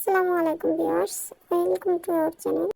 আসসালামু আলাইকুম viewers, welcome to our channel.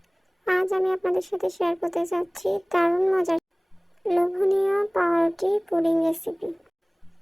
আজ আমি আপনাদের সাথে শেয়ার করতে চাচ্ছি দারুণ মজার লোভনীয় পাউরুটি পুডিং রেসিপি।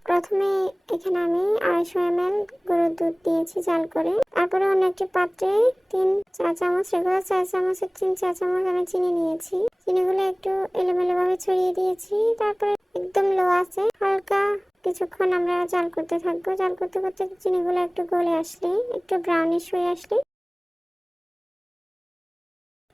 প্রথমে এখানে আমি আড়াইশো এম এল গরুর দুধ দিয়েছি জাল করে। তারপরে অন্য একটি পাত্রে তিন চা চামচ রেগুলার চা চামচের তিন চা চামচ আমি চিনি নিয়েছি। চিনিগুলো একটু এলোমেলো ভাবে ছড়িয়ে দিয়েছি। তারপরে একদম লো আছে, হালকা কিছুক্ষণ আমরা জাল করতে থাকব। জাল করতে করতে চিনিগুলো একটু গলে আসলে, একটু ব্রাউনিশ হয়ে আসলে।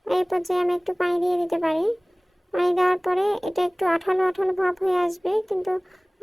এই পর্যায়ে আমি একটু পানি দিয়ে দিতে পারি। পানি দেওয়ার পরে এটা একটু আঠালো আঠালো ভাব হয়ে আসবে, কিন্তু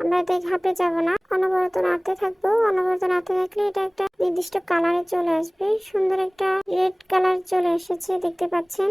আমরা এতে ঘাপে যাব না। অনবরত নাড়তে থাকব। অনবরত নাড়তে থাকলে এটা একটা নির্দিষ্ট কালারে চলে আসবে। সুন্দর একটা রেড কালার চলে এসেছে, দেখতে পাচ্ছেন।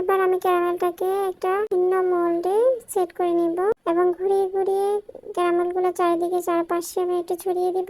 এবার আমি ক্যারামেলটাকে একটা ভিন্ন মোল্ডে সেট করে নিব এবং ঘুরিয়ে ঘুরিয়ে ক্যারামেলগুলো চারিদিকে চারপাশে আমি একটু ছড়িয়ে দিব।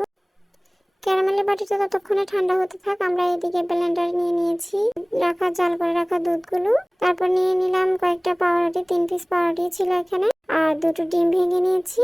ক্যারামেলের বাটিটা ততক্ষণে ঠান্ডা হতে থাক, আমরা এদিকে ব্লেন্ডার নিয়ে নিয়েছি। রাখা, জাল করে রাখা দুধগুলো। তারপর নিয়ে নিলাম কয়েকটা পাউরুটি, তিন পিস পাউরুটি ছিল এখানে, আর দুটো ডিম ভেঙে নিয়েছি।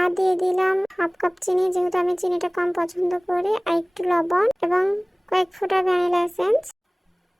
আর দিয়ে দিলাম হাফ কাপ চিনি, যেহেতু আমি চিনিটা কম পছন্দ করি, আর একটু লবণ এবং কয়েক ফোঁটা ভ্যানিলা এসেন্স।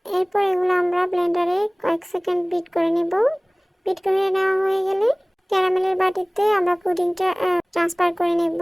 এরপর এগুলো আমরা ব্লেন্ডারে কয়েক সেকেন্ড বিট করে নিব। বিট করে নেওয়া হয়ে গেলে ক্যারামেলের বাটিতে আমরা পুডিংটা ট্রান্সফার করে নেব।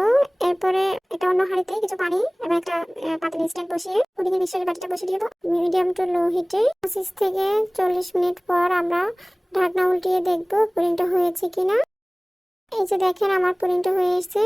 এরপরে এটা অন্য হাঁড়িতে কিছু পানি এবং একটা পাতিল স্ট্যান্ড বসিয়ে পুডিং এর মিক্সচারের বাটিটা বসিয়ে দিব। মিডিয়াম টু লো হিটে পঁচিশ থেকে চল্লিশ মিনিট পর আমরা ঢাকনা উল্টিয়ে দেখব পুডিংটা হয়েছে কিনা। এই যে দেখেন আমার পুডিংটা হয়ে এসেছে।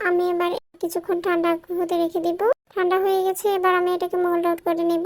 আমি এবার কিছুক্ষণ ঠান্ডা হতে রেখে দিব। ঠান্ডা হয়ে গেছে, এবার আমি এটাকে মোল্ড আউট করে নেব।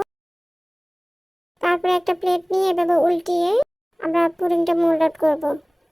তারপরে একটা প্লেট নিয়ে এভাবে উল্টিয়ে আমরা পুডিংটা মোল্ড আউট করব।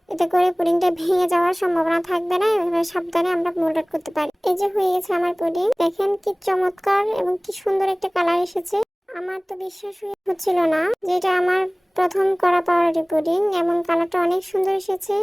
এতে করে পুডিংটা ভেঙে যাওয়ার সম্ভাবনা থাকবে না, এভাবে সাবধানে আমরা মোল্ড আউট করতে পারি। এই যে হয়ে গেছে আমার পুডিং দেখেন কি চমৎকার এবং কি সুন্দর একটা কালার এসেছে। আমার তো বিশ্বাস হচ্ছিল না যে এটা আমার প্রথম করা পাউরুটি পুডিং এমন কালারটা অনেক সুন্দর এসেছে।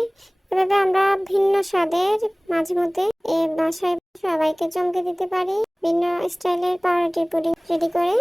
এভাবে আমরা ভিন্ন স্বাদের মাঝে মধ্যে এ বাসায় সবাইকে চমকে দিতে পারি, ভিন্ন স্টাইলের পাউরুটি পুডিং রেডি করে।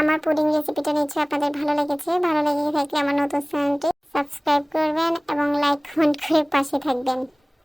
আমার পুডিং রেসিপিটা নিচ্ছে আপনাদের ভালো লেগেছে, ভালো লেগে থাকলে আমার নতুন চ্যানেলটি সাবস্ক্রাইব করবেন এবং লাইক কমেন্ট করে পাশে থাকবেন।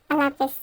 আল্লাহ হাফেজ।